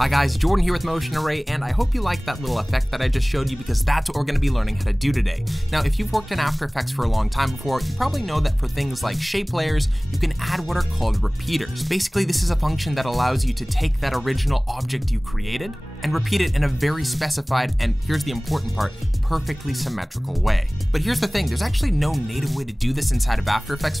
Hi guys, Jordan here with Motion Array, and I hope you liked that little effect that I just showed you because that's what we're going to be learning how to do today. Now, if you've worked in After Effects for a long time before, you probably know that for things like shape layers, you can add what are called repeaters. Basically, this is a function that allows you to take that original object you created and repeat it in a very specified, and here's the important part, perfectly symmetrical way. But here's the thing, there's actually no native way to do this inside of After Effects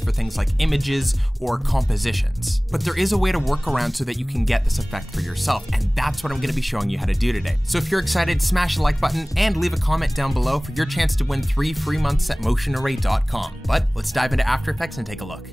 for things like images or compositions. But there is a way to work around so that you can get this effect for yourself, and that's what I'm gonna be showing you how to do today. So if you're excited, smash the like button and leave a comment down below for your chance to win three free months at motionarray.com. But let's dive into After Effects and take a look.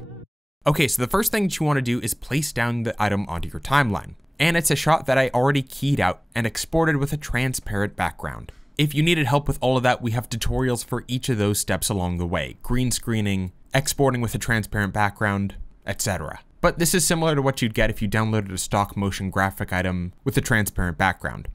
Okay, so the first thing that you wanna do is place down the item onto your timeline and it's a shot that I already keyed out and exported with a transparent background. If you needed help with all of that, we have tutorials for each of those steps along the way, green screening, exporting with a transparent background, etc. But this is similar to what you'd get if you downloaded a stock motion graphic item with a transparent background.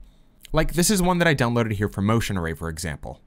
Like this is one that I downloaded here from Motion Array for example.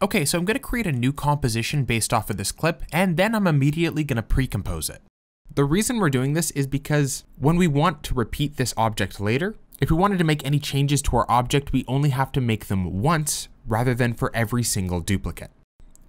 Okay, so I'm going to create a new composition based off of this clip, and then I'm immediately going to pre-compose it. The reason we're doing this is because when we want to repeat this object later, if we wanted to make any changes to our object, we only have to make them once rather than for every single duplicate.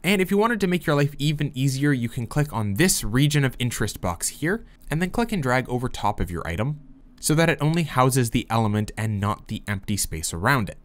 And if you wanted to make your life even easier, you can click on this region of interest box here, and then click and drag over top of your item, so that it only houses the element and not the empty space around it.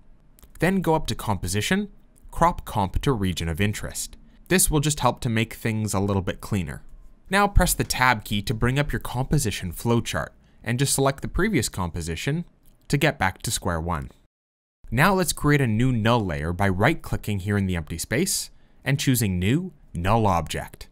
Then go up to Composition, Crop Comp to Region of Interest. This will just help to make things a little bit cleaner. Now press the Tab key to bring up your composition flowchart, and just select the previous composition to get back to square one. Now let's create a new null layer by right-clicking here in the empty space, and choosing New, Null Object.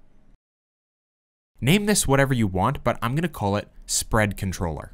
Name this whatever you want, but I'm going to call it Spread Controller.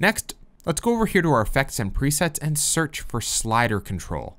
Next, let's go over here to our effects and presets and search for slider control.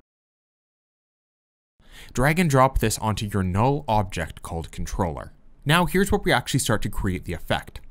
Drag and drop this onto your null object called controller. Now here's where we actually start to create the effect.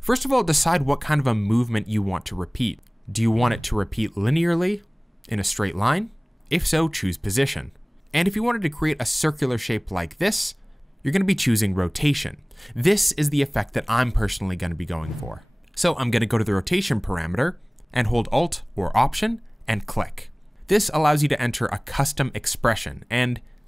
First of all, decide what kind of a movement you want to repeat. Do you want it to repeat linearly, in a straight line? If so, choose position. And if you wanted to create a circular shape like this, you're going to be choosing rotation. This is the effect that I'm personally going to be going for. So I'm going to go to the rotation parameter and hold Alt or Option and click. This allows you to enter a custom expression and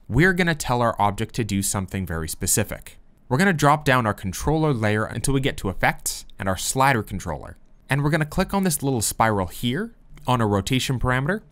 we're going to tell our object to do something very specific. We're going to drop down our controller layer until we get to effects and our slider controller. And we're going to click on this little spiral here on a rotation parameter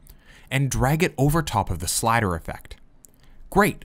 and drag it over top of the slider effect. Great.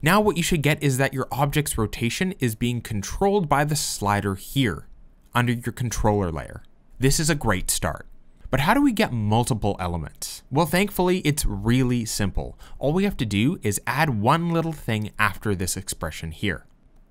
Now what you should get is that your object's rotation is being controlled by the slider here under your controller layer. This is a great start. But how do we get multiple elements? Well, thankfully, it's really simple. All we have to do is add one little thing after this expression here.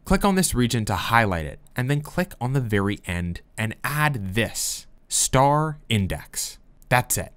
Click on this region to highlight it, and then click on the very end and add this, star index. That's it.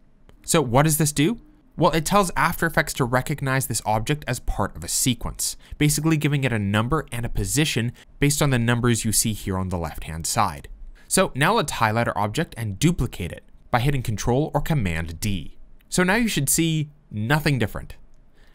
So what does this do? Well, it tells After Effects to recognize this object as part of a sequence, basically giving it a number and a position based on the numbers you see here on the left-hand side. So now let's highlight our object and duplicate it by hitting Control or Command D. So now you should see nothing different.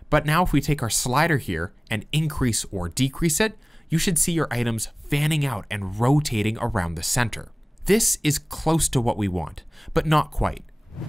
But now if we take our slider here and increase or decrease it, you should see your items fanning out and rotating around the center. This is close to what we want, but not quite.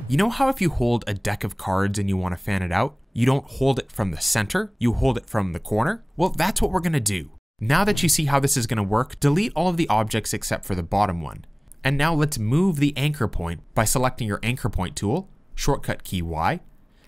You know how if you hold a deck of cards and you want to fan it out, you don't hold it from the center, you hold it from the corner? Well, that's what we're going to do. Now that you see how this is going to work, delete all of the objects except for the bottom one. And now let's move the anchor point by selecting your anchor point tool, shortcut key Y,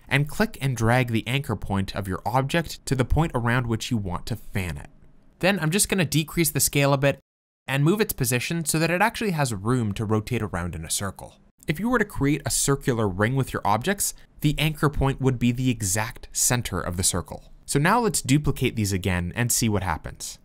and click and drag the anchor point of your object to the point around which you want to fan it. Then I'm just going to decrease the scale a bit and move its position so that it actually has room to rotate around in a circle. If you were to create a circular ring with your objects, the anchor point would be the exact center of the circle. So now let's duplicate these again and see what happens.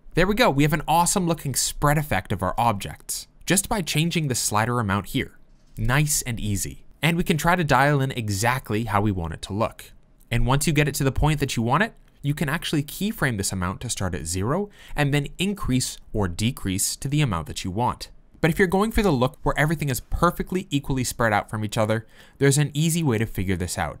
There we go, we have an awesome looking spread effect of our objects, just by changing the slider amount here. Nice and easy. And we can try to dial in exactly how we want it to look. And once you get it to the point that you want it, you can actually keyframe this amount to start at zero and then increase or decrease to the amount that you want. But if you're going for the look where everything is perfectly equally spread out from each other, there's an easy way to figure this out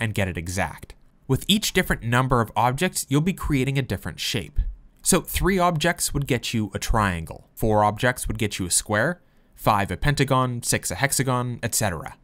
and get it exact. With each different number of objects, you'll be creating a different shape. So three objects would get you a triangle, four objects would get you a square, 5 a pentagon, 6 a hexagon, etc.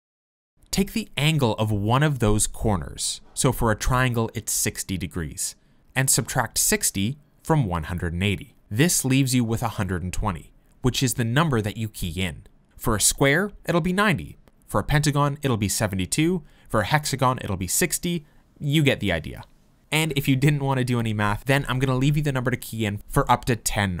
Take the angle of one of those corners, so for a triangle it's 60 degrees, and subtract 60 from 180. This leaves you with 120, which is the number that you key in. For a square, it'll be 90. For a pentagon, it'll be 72. For a hexagon, it'll be 60. You get the idea. And if you didn't want to do any math, then I'm going to leave you the number to key in for up to 10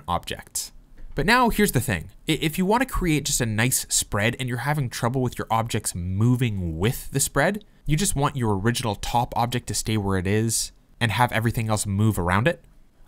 objects. But now here's the thing. If you want to create just a nice spread and you're having trouble with your objects moving with the spread, you just want your original top object to stay where it is and have everything else move around it,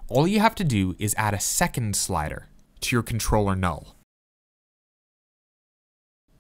all you have to do is add a second slider to your controller null.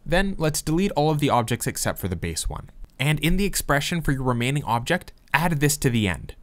Then let's delete all of the objects except for the base one. And in the expression for your remaining object, add this to the end.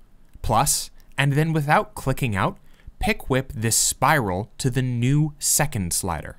Plus, and then without clicking out, pick whip this spiral to the new second slider.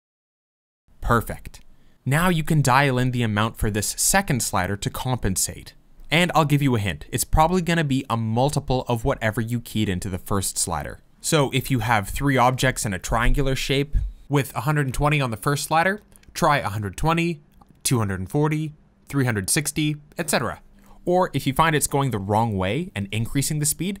Perfect. Now you can dial in the amount for this second slider to compensate. And I'll give you a hint, it's probably going to be a multiple of whatever you keyed into the first slider. So if you have three objects in a triangular shape with 120 on the first slider, try 120, 240, 360, etc. Or if you find it's going the wrong way and increasing the speed,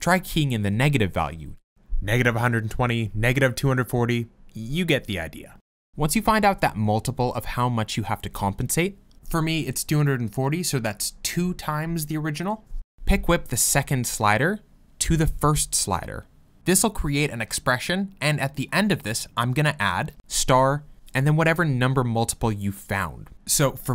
try keying in the negative value. Negative 120, negative 240, you get the idea. Once you find out that multiple of how much you have to compensate, for me, it's 240, so that's two times the original. Pick whip the second slider to the first slider. This will create an expression, and at the end of this, I'm gonna add star and then whatever number multiple you found. So for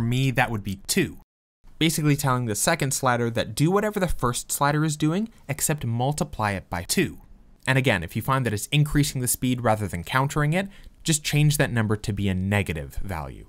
me, that would be two. Basically telling the second slider that do whatever the first slider is doing, except multiply it by two. And again, if you find that it's increasing the speed rather than countering it, just change that number to be a negative value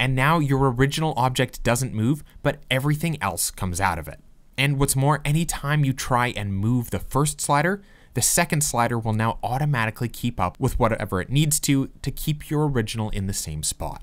and now your original object doesn't move, but everything else comes out of it. And what's more, anytime you try and move the first slider, the second slider will now automatically keep up with whatever it needs to to keep your original in the same spot.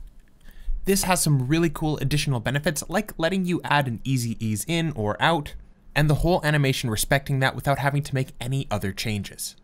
This has some really cool additional benefits like letting you add an easy ease in or out, and the whole animation respecting that without having to make any other changes.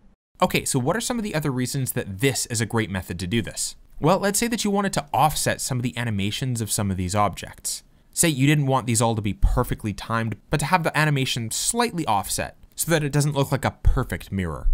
Okay, so what are some of the other reasons that this is a great method to do this? Well, let's say that you wanted to offset some of the animations of some of these objects. Say you didn't want these all to be perfectly timed, but to have the animation slightly offset so that it doesn't look like a perfect mirror.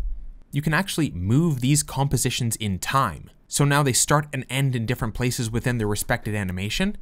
You can actually move these compositions in time. So now they start and end in different places within their respected animation,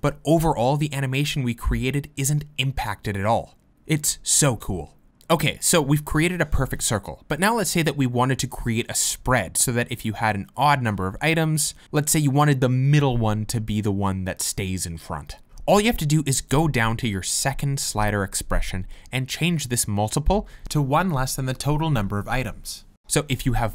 but overall the animation we created isn't impacted at all. It's so cool. Okay, so we've created a perfect circle, but now let's say that we wanted to create a spread so that if you had an odd number of items, let's say you wanted the middle one to be the one that stays in front. All you have to do is go down to your second slider expression and change this multiple to one less than the total number of items. So if you have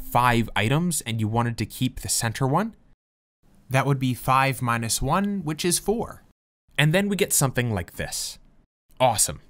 five items and you wanted to keep the center one, that would be five minus one, which is four. And then we get something like this. Awesome.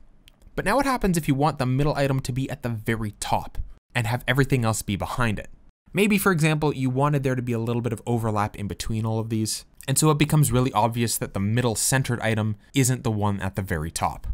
But now what happens if you want the middle item to be at the very top and have everything else be behind it? Maybe, for example, you wanted there to be a little bit of overlap in between all of these, and so it becomes really obvious that the middle centered item isn't the one at the very top.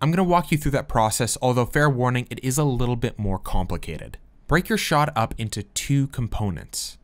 I'm going to walk you through that process, although fair warning, it is a little bit more complicated. Break your shot up into two components.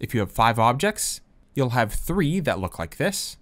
If you have five objects, you'll have three that look like this,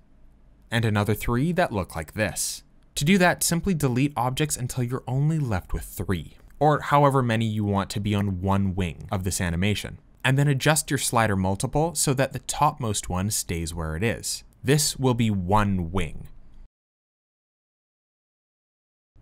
and another three that look like this. To do that, simply delete objects until you're only left with three, or however many you want to be on one wing of this animation. And then adjust your slider multiple so that the topmost one stays where it is. This will be one wing.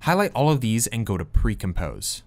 Highlight all of these and go to Pre-Compose.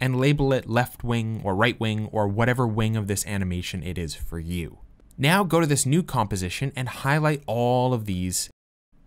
And label it left wing or right wing or whatever wing of this animation it is for you. Now go to this new composition and highlight all of these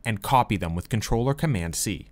and copy them with Control or Command C.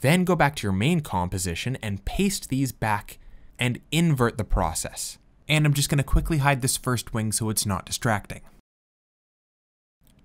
Then go back to your main composition and paste these back and invert the process. And I'm just going to quickly hide this first wing so it's not distracting.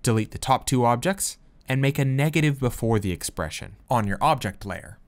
Delete the top two objects and make a negative before the expression on your object layer.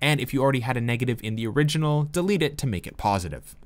And if you already had a negative in the original, delete it to make it positive.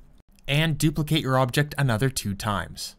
And duplicate your object another two times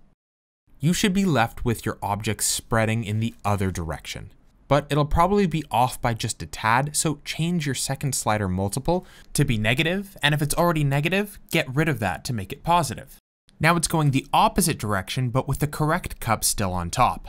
you should be left with your object spreading in the other direction. but it'll probably be off by just a tad, so change your second slider multiple to be negative, and if it's already negative, get rid of that to make it positive. Now it's going the opposite direction, but with the correct cup still on top.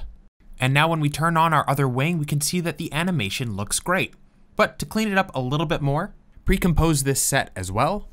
And now when we turn on our other wing, we can see that the animation looks great. But to clean it up a little bit more, pre-compose this set as well,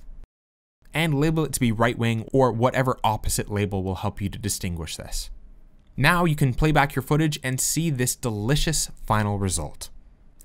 and label it to be right wing or whatever opposite label will help you to distinguish this. Now you can play back your footage and see this delicious final result.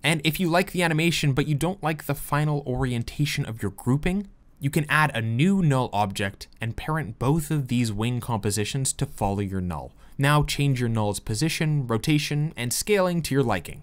And if you like the animation but you don't like the final orientation of your grouping, you can add a new null object and parent both of these wing compositions to follow your null. Now change your null's position, rotation, and scaling to your liking.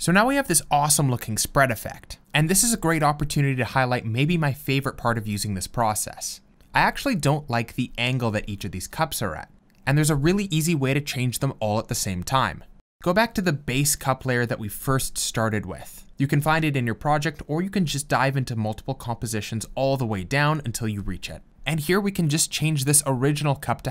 So now we have this awesome looking spread effect. And this is a great opportunity to highlight maybe my favorite part of using this process. I actually don't like the angle that each of these cups are at. And there's a really easy way to change them all at the same time. Go back to the base cup layer that we first started with. You can find it in your project or you can just dive into multiple compositions all the way down until you reach it. And here we can just change this original cup to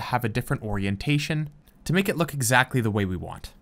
have a different orientation to make it look exactly the way we want.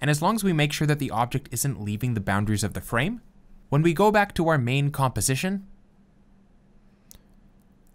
And as long as we make sure that the object isn't leaving the boundaries of the frame, when we go back to our main composition,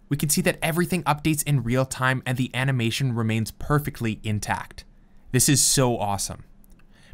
we can see that everything updates in real time and the animation remains perfectly intact. This is so awesome.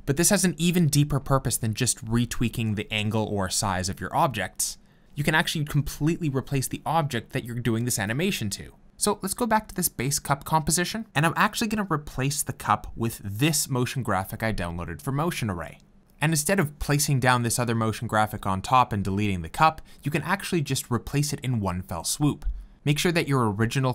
But this has an even deeper purpose than just retweaking the angle or size of your objects. You can actually completely replace the object that you're doing this animation to. So let's go back to this base cup composition, and I'm actually gonna replace the cup with this motion graphic I downloaded for Motion Array. And instead of placing down this other motion graphic on top and deleting the cup, you can actually just replace it in one fell swoop. Make sure that your original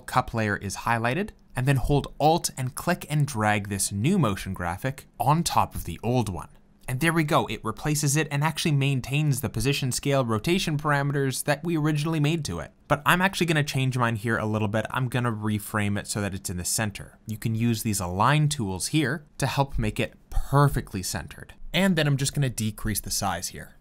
cup layer is highlighted, and then hold Alt and click and drag this new motion graphic on top of the old one. And there we go, it replaces it and actually maintains the position, scale, rotation parameters that we originally made to it. But I'm actually gonna change mine here a little bit. I'm gonna reframe it so that it's in the center. You can use these align tools here to help make it perfectly centered. And then I'm just gonna decrease the size here.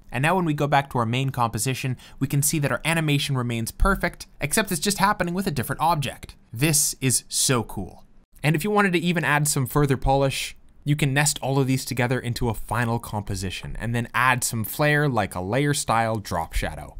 And now when we go back to our main composition, we can see that our animation remains perfect, except it's just happening with a different object. This is so cool. And if you wanted to even add some further polish, you can nest all of these together into a final composition and then add some flair like a layer style drop shadow.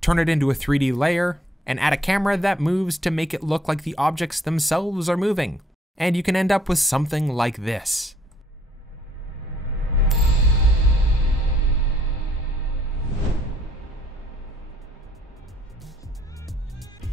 Turn it into a 3D layer and add a camera that moves to make it look like the objects themselves are moving. And you can end up with something like this.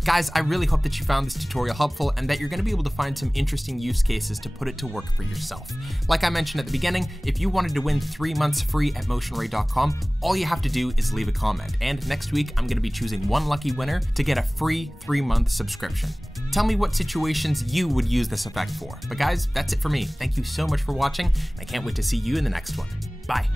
Guys, I really hope that you found this tutorial helpful and that you're gonna be able to find some interesting use cases to put it to work for yourself. Like I mentioned at the beginning, if you wanted to win three months free at motionarray.com, all you have to do is leave a comment. And next week, I'm gonna be choosing one lucky winner to get a free three month subscription. Tell me what situations you would use this effect for. But guys, that's it for me. Thank you so much for watching, I can't wait to see you in the next one. Bye.